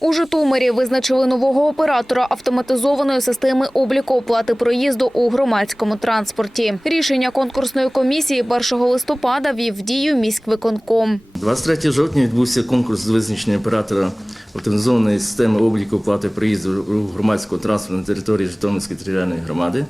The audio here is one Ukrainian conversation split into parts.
У Житомирі визначили нового оператора автоматизованої системи обліку оплати проїзду у громадському транспорті. Рішення конкурсної комісії 1 листопада вів в дію міськвиконком. 23 жовтня відбувся конкурс з визначення оператора автоматизованої системи обліку оплати проїзду у громадського транспорту на території Житомирської територіальної громади,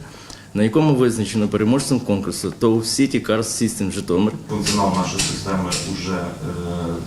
на якому визначено переможцем конкурсу ТОВ City Cars System Житомир. Функціонал нашої системи вже е,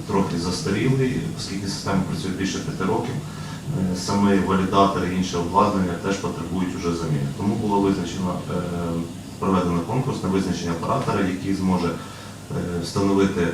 трохи застарілий, оскільки система працює більше п'яти років. Е, Саме валідатори і інше обладнання теж потребують уже заміни. Тому було визначено е, проведено конкурс на визначення оператора, який зможе е, встановити е,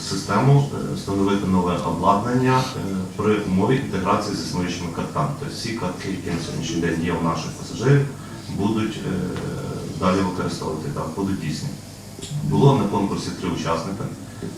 систему, е, встановити нове обладнання при умові інтеграції з існуючими картками. Тобто всі картки, які на сьогоднішній день є у наших пасажирів, будуть е, далі використовувати так, будуть дійсні. Було на конкурсі три учасника.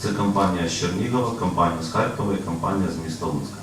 Це компанія з Чернігова, компанія з Харкова і компанія з міста Луцька.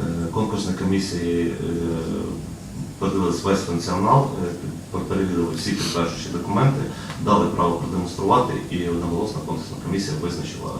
Е, Конкурсні комісії е, подивилися весь функціонал, перевірили всі підтверджуючі документи, дали право продемонструвати і одноголосно конкурсна комісія визначила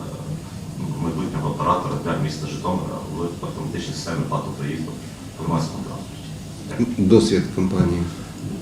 майбутнього оператора для міста Житомира в автоматичній системі плату проїзду громадському транспорті. Досвід компанії.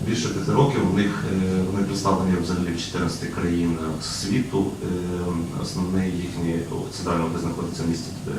Більше п'яти років у них е, вони представлені взагалі в 14 країнах світу. Е, Основний їхній о, центральний знаходиться в місті е,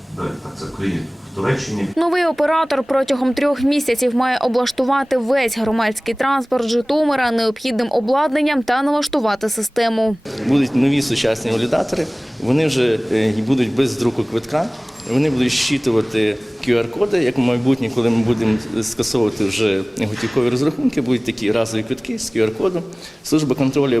так, це в країні Туреччині. Новий оператор протягом трьох місяців має облаштувати весь громадський транспорт Житомира необхідним обладнанням та налаштувати систему. Будуть нові сучасні валідатори, вони вже будуть без друку квитка. Вони будуть щитувати QR-коди, як в майбутнє, коли ми будемо скасовувати вже готівкові розрахунки, будуть такі разові квитки з QR-кодом. Служба контролю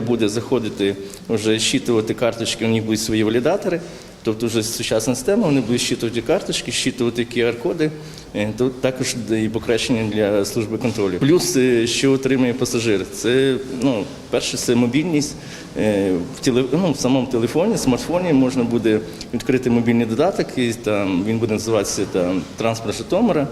буде заходити, вже щитувати карточки, у них будуть свої валідатори. Тобто вже сучасна система, вони будуть щитувати карточки, щитувати QR-коди. Е, Тут також і покращення для служби контролю. Плюс, е, що отримує пасажир, це ну, перше, це мобільність. Е, В, теле, ну, в самому телефоні, смартфоні можна буде відкрити мобільний додаток, і там він буде називатися там, транспорт Житомира,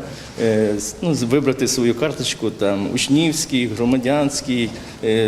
ну, вибрати свою карточку, там, учнівський, громадянський,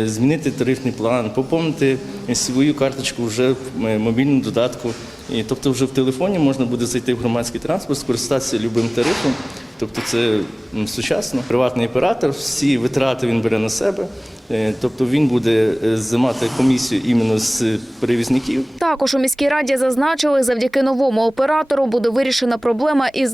змінити тарифний план, поповнити свою карточку вже в мобільному додатку. І, тобто вже в телефоні можна буде зайти в громадський транспорт, скористатися любим тарифом. Тобто це сучасно. Приватний оператор, всі витрати він бере на себе. Е, Тобто він буде е, займати комісію іменно з перевізників. Також у міській раді зазначили, завдяки новому оператору буде вирішена проблема із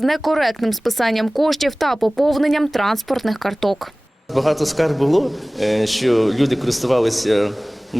некоректним списанням коштів та поповненням транспортних карток. Багато скарг було, е, що люди користувалися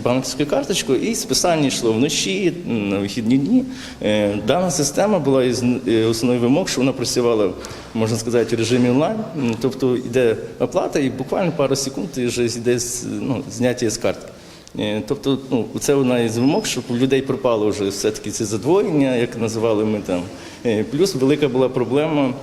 банківською карточкою і списання йшло вночі, на вихідні дні. Е, Дана система була із е, основних вимог, що вона працювала, можна сказати, в режимі онлайн. Тобто йде оплата і буквально пару секунд і вже йде ну, зняття з картки. Е, Тобто, ну, це одна із вимог, щоб у людей пропало вже все-таки це задвоєння, як називали ми там. Е, Плюс велика була проблема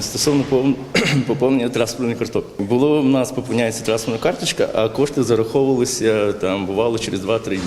стосовно поповнення транспортних карток. Було в нас поповняється транспортна карточка, а кошти зараховувалися там, бувало через 2-3 дні.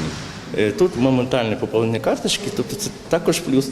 Е, Тут моментальне поповнення карточки, тобто це також плюс.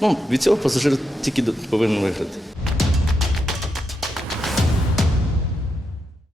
Ну, від цього пасажир тільки повинен виграти.